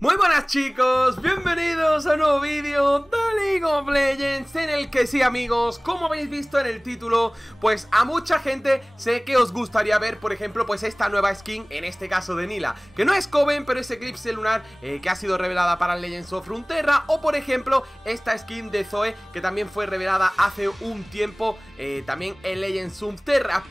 Muy buenas chicos, bienvenidos a un nuevo vídeo de League of Legends En el que sí amigos, como habéis visto en el título Pues a mucha gente sé que os gustaría ver por ejemplo pues esta nueva skin En este caso de Nila Que no es Coven pero es Eclipse Lunar eh, que ha sido revelada para Legends of Frontera O por ejemplo esta skin de Zoe que también fue revelada hace un tiempo eh, También en Legends of Terra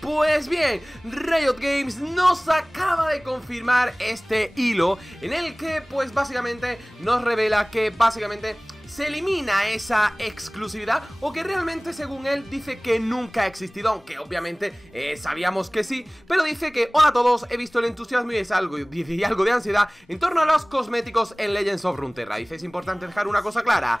Pues bien, Riot Games nos acaba de confirmar este hilo En el que pues básicamente nos revela que básicamente se elimina esa exclusividad o que realmente según él dice que nunca ha existido, aunque obviamente eh, sabíamos que sí, pero dice que hola a todos, he visto el entusiasmo y es algo, y algo de ansiedad en torno a los cosméticos en Legends of Runeterra. Dice es importante dejar una cosa clara,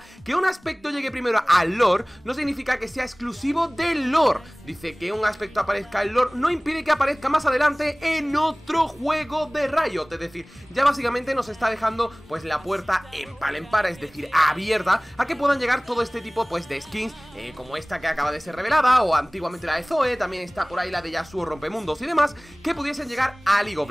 que un aspecto llegue primero al lore no significa que sea exclusivo del lore. Dice que un aspecto aparezca en lore no impide que aparezca más adelante en otro juego de Riot, es decir, ya básicamente nos está dejando pues la puerta en par en par, es decir, abierta a que puedan llegar todo este tipo pues de skins eh, como esta que acaba de ser revelada o antiguamente la de Zoe, también está por ahí la de Yasuo Rompemundos y demás que pudiesen llegar a League of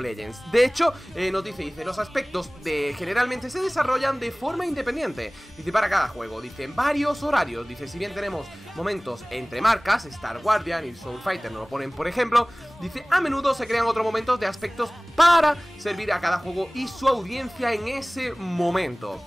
Legends. De hecho, eh, nos dice, dice, los aspectos de generalmente se desarrollan de forma independiente. Dice, para cada juego, dice, varios horarios. Dice, si bien tenemos momentos entre marcas, Star Guardian y Soul Fighter nos lo ponen por ejemplo, dice, a menudo se crean otros momentos de aspectos para servir a cada juego y su audiencia en ese momento.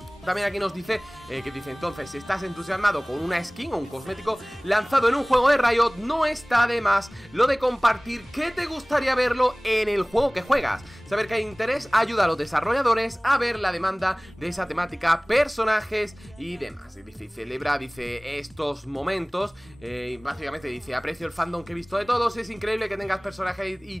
También aquí nos dice eh, que dice entonces, si estás entusiasmado con una skin o un cosmético lanzado en un juego de Riot, no está de más lo de compartir que te gustaría verlo en el juego que juegas. Saber que hay interés ayuda a los desarrolladores a ver la demanda de esa temática, personajes y demás. Y dice, celebra, dice, estos momentos, eh, básicamente dice, aprecio el fandom que he visto de todos, es increíble que tengas personajes y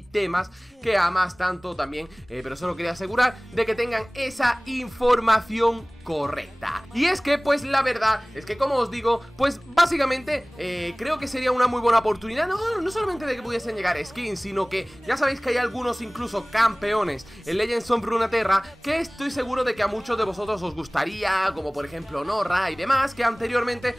temas que amas tanto también, eh, pero solo quería asegurar de que tengan esa información correcta. Y es que, pues la verdad, es que como os digo, pues básicamente eh, creo que sería una muy buena oportunidad, no, solamente de que pudiesen llegar skins, sino que ya sabéis que hay algunos incluso campeones en Legends of Runeterra que estoy seguro de que a muchos de vosotros os gustaría, como por ejemplo Norra y demás, que anteriormente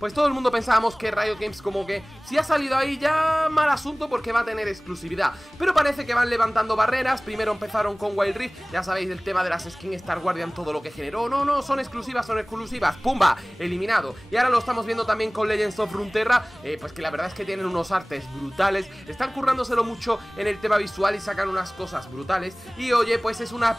pues todo el mundo pensábamos que Riot Games como que si ha salido ahí ya mal asunto porque va a tener exclusividad, pero parece que van levantando barreras, primero empezaron con Wild Rift, ya sabéis del tema de las skins Star Guardian, todo lo que generó, no, no, son exclusivas, son exclusivas, pumba, eliminado, y ahora lo estamos viendo también con Legends of Runeterra, eh, pues que la verdad es que tienen unos artes brutales, están currándoselo mucho en el tema visual y sacan unas cosas brutales, y oye, pues es una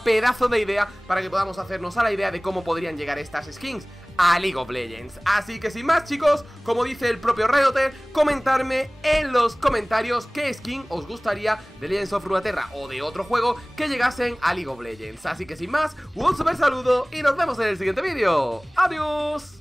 pedazo de idea para que podamos hacernos a la idea de cómo podrían llegar estas skins a League of Legends. Así que sin más chicos, como dice el propio Rioter, comentarme en los comentarios qué skin os gustaría de Legends of Runeterra o de otro juego que llegasen a League of Legends. Así que sin más, un super saludo y nos vemos en el siguiente vídeo ¡Adiós!